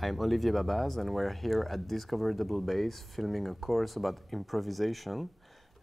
I'm Olivier Babaz and we're here at Discover Double Bass filming a course about improvisation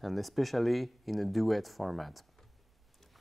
and especially in a duet format.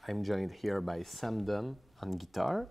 I'm joined here by Sam Dunn on guitar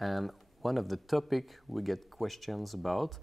and one of the topic we get questions about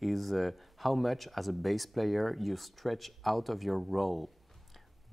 is uh, how much as a bass player you stretch out of your role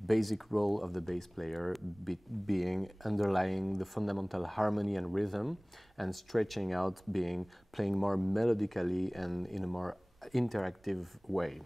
basic role of the bass player be being underlying the fundamental harmony and rhythm and stretching out being playing more melodically and in a more interactive way.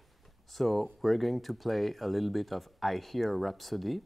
So we're going to play a little bit of I Hear Rhapsody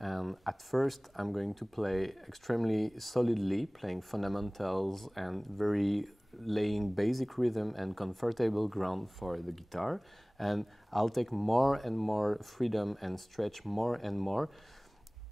and at first I'm going to play extremely solidly playing fundamentals and very laying basic rhythm and comfortable ground for the guitar and I'll take more and more freedom and stretch more and more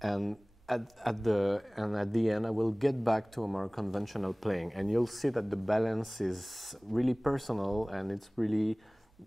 and at, at, the and at the end I will get back to a more conventional playing and you'll see that the balance is really personal and it's really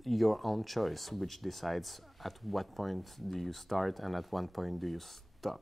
your own choice which decides at what point do you start and at what point do you stop.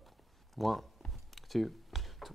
One, two,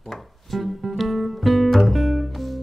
one, two.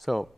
So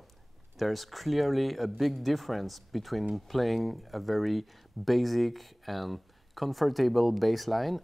there's clearly a big difference between playing a very basic and comfortable bass line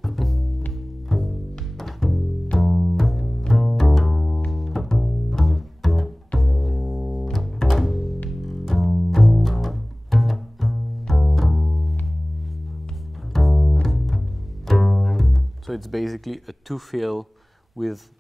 So it's basically a two feel with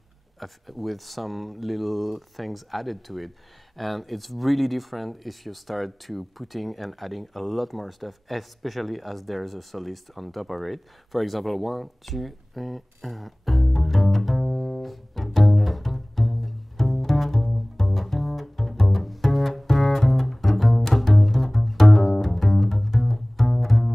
with some little things added to it. And it's really different if you start to putting and adding a lot more stuff, especially as there's a solist on top of it. For example, one, two, three,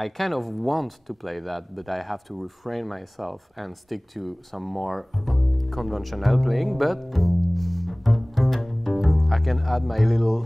I kind of want to play that, but I have to refrain myself and stick to some more conventional playing, but I can add my little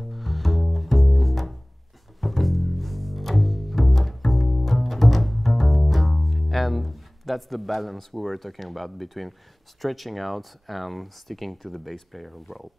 and that's the balance we were talking about between stretching out and sticking to the bass player role.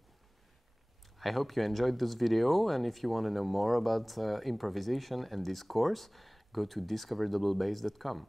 I hope you enjoyed this video and if you want to know more about uh, improvisation and this course, go to discoverdouble bass.com.